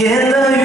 天的云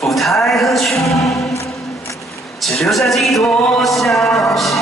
不太合群，只留下几朵消息。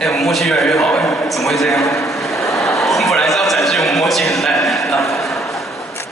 哎，我们默契越来越好哎，怎么会这样？我 们本来是要展示我们默契很烂啊！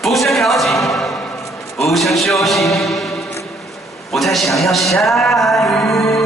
不想靠近，不想休息，不太想要下雨。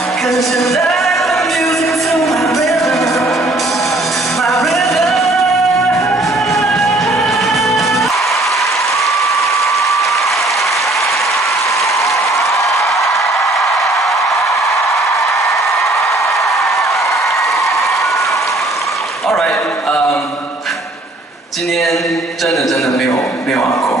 今天真的真的没有没有 uncle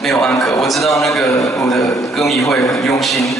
没有安可。我知道那个我的歌迷会很用心，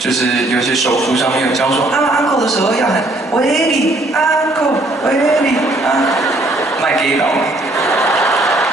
就是有些手幅上面有教说啊 uncle 的时候要喊威力 encore 威力啊，卖给搞。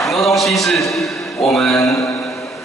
很多东西是我们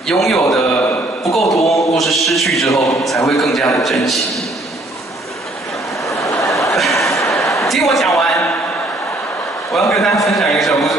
拥有的不够多，或是失去之后才会更加的珍惜。听我讲完。我要跟大家分享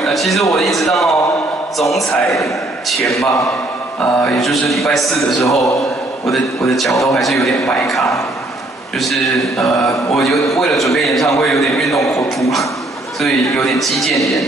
一个小故事。呃，其实我一直到总彩前吧，呃，也就是礼拜四的时候，我的我的脚都还是有点白卡，就是呃，我有为了准备演唱会有点运动过度，所以有点肌腱炎。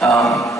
啊、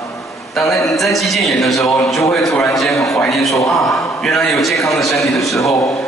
当那你在肌腱炎的时候，你就会突然间很怀念说啊，原来有健康的身体的时候，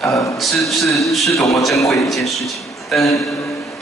呃，是是是多么珍贵的一件事情。但是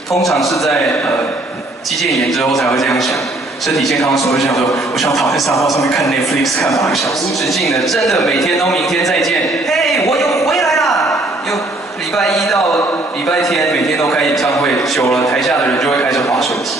通常是在呃肌腱炎之后才会这样想。身体健康的时候就想说，我想躺在沙发上面看 Netflix 看八个小时，无止境的，真的每天都明天再见。嘿，我又回来啦！又礼拜一到礼拜天每天都开演唱会，久了台下的人就会开始划手机。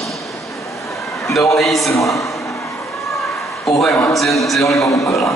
你懂我的意思吗？不会吗？只只有你们五个啦。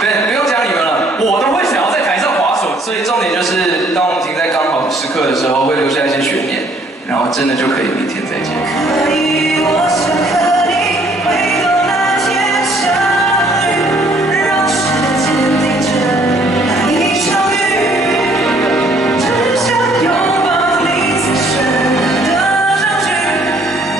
对，不用讲你们了，我都会想要在台上划手，所以重点就是，当我们停在刚好的时刻的时候，会留下一些悬念，然后真的就可以明天再见。